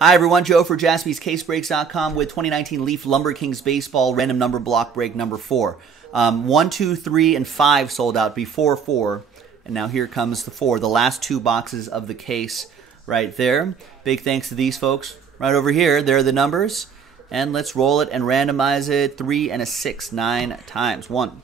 Hi, everyone. Joe for jaspyscasebreaks.com with 2019 Leaf Lumber Kings Baseball random number block break number four. Um, one, two, three, and five sold out before four. And now here comes the four, the last two boxes of the case right there. Big thanks to these folks right over here. There are the numbers. And let's roll it and randomize it three and a six, nine times. One,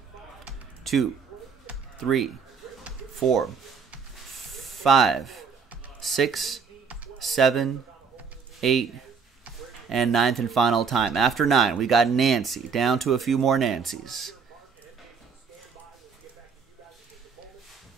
two, three, four, five, six, seven, eight, and ninth and final time. After nine, we got Nancy, down to a few more Nancys.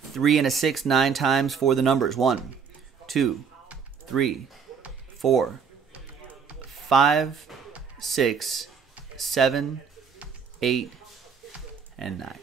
Three and a six, nine times for the numbers. One, two, three, four, five, six, seven, eight, and nine.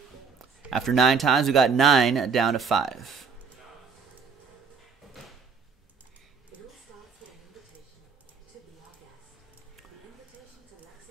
After nine times, we got nine down to five.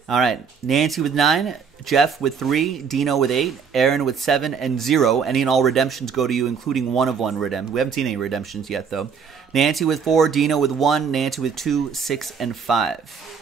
All right, Nancy with nine, Jeff with three, Dino with eight, Aaron with seven, and zero. Any and all redemptions go to you, including one of one redemption. We haven't seen any redemptions yet, though. Nancy with four, Dino with one, Nancy with two, six, and five.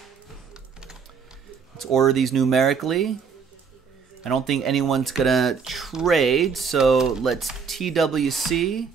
Let's order these numerically. I don't think anyone's gonna trade, so let's TWC.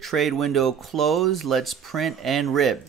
Trade window closed. Let's print and rip.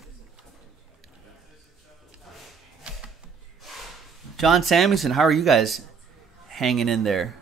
John Samuelson, how are you guys hanging in there?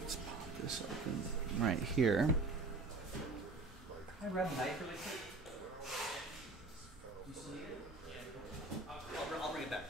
Let's pop this open right here. Can I grab a knife really quick? You still need it? Yeah. I'll, I'll bring it back.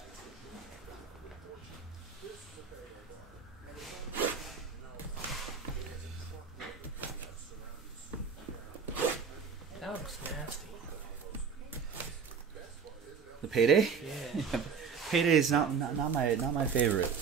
That looks nasty. The payday? Yeah. payday is not, not not my not my favorite.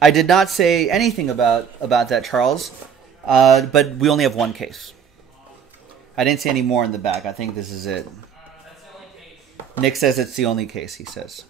I did not say anything about about that, Charles. Uh, but we only have one case. I didn't see any more in the back. I think this is it. Nick says it's the only case. He says.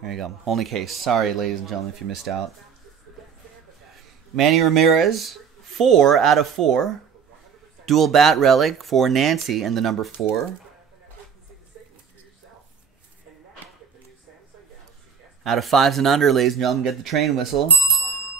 There you go. Only case. Sorry, ladies and gentlemen, if you missed out. Manny Ramirez, four out of four. Dual bat relic for Nancy and the number four. Out of fives and under, ladies and gentlemen, get the train whistle.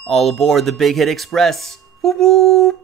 All aboard the Big Hit Express. And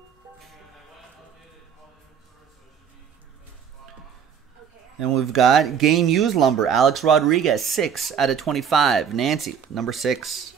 we've got game used lumber. Alex Rodriguez, six out of twenty-five. Nancy, number six.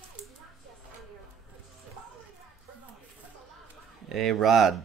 Hey, Rod.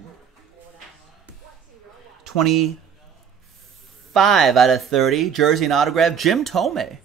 25 out of 30. Jersey and autograph. Jim Thome.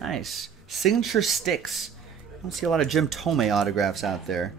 Nice. Signature sticks. I don't see a lot of Jim Thome autographs out there.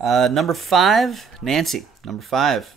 Uh, number five, Nancy. Number five.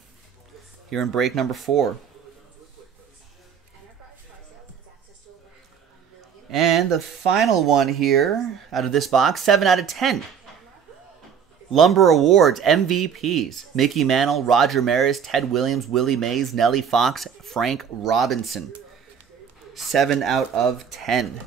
Here in break number four. And the final one here out of this box, 7 out of 10. Lumber Awards MVPs Mickey Mantle, Roger Maris, Ted Williams, Willie Mays, Nellie Fox, Frank Robinson. 7 out of 10.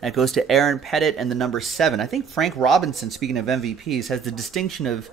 That goes to Aaron Pettit and the number 7. I think Frank Robinson, speaking of MVPs, has the distinction of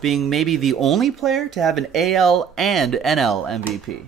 being maybe the only player to have an AL and NL MVP.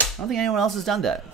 I don't think anyone else has done that.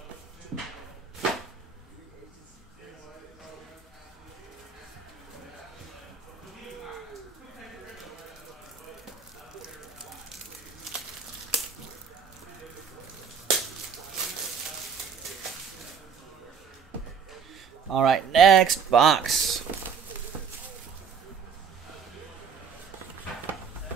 All right, next box.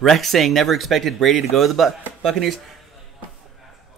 Rex saying never expected Brady to go to the Buc- Buccaneers.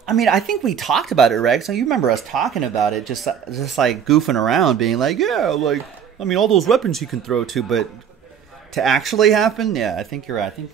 I mean, I think we talked about it, Rex. So You remember us talking about it, just just like goofing around, being like, yeah, like I mean, all those weapons he can throw to, but to actually happen, yeah, I think you're right. I think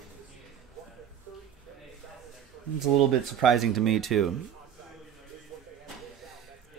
it's a little bit surprising to me too.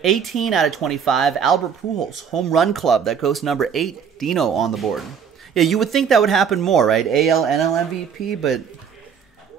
18 out of 25, Albert Pujols, home run club. That goes number 8, Dino on the board. Yeah, you would think that would happen more, right? AL, NL MVP, but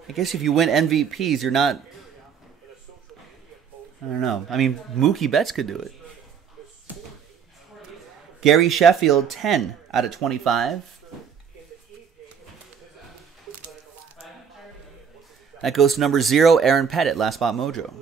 I guess if you win MVPs, you're not I don't know. I mean, Mookie Betts could do it. Gary Sheffield, 10 out of 25. That goes to number zero, Aaron Pettit, last spot mojo.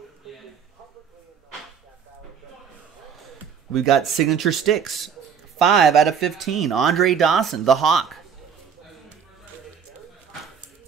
We've got signature sticks. 5 out of 15. Andre Dawson, the Hawk.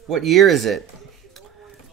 What year is it?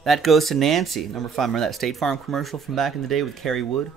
That goes to Nancy, number 5. Remember that State Farm commercial from back in the day with Kerry Wood?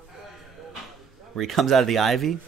Where he comes out of the ivy?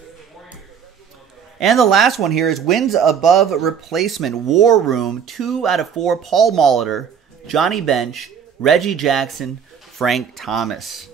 And the last one here is wins above replacement. War Room, 2 out of 4. Paul Molitor, Johnny Bench, Reggie Jackson, Frank Thomas.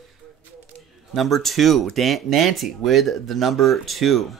Number 2, Dan- Nancy with the number 2.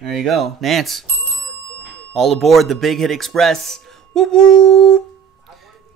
There you go, Nance. All aboard the Big Hit Express. Woo woo!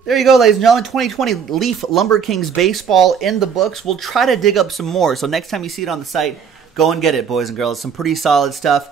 There you go, ladies and gentlemen. 2020 Leaf Lumber Kings baseball in the books. We'll try to dig up some more. So next time you see it on the site, go and get it, boys and girls. Some pretty solid stuff.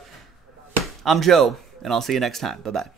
I'm Joe, and I'll see you next time. Bye bye.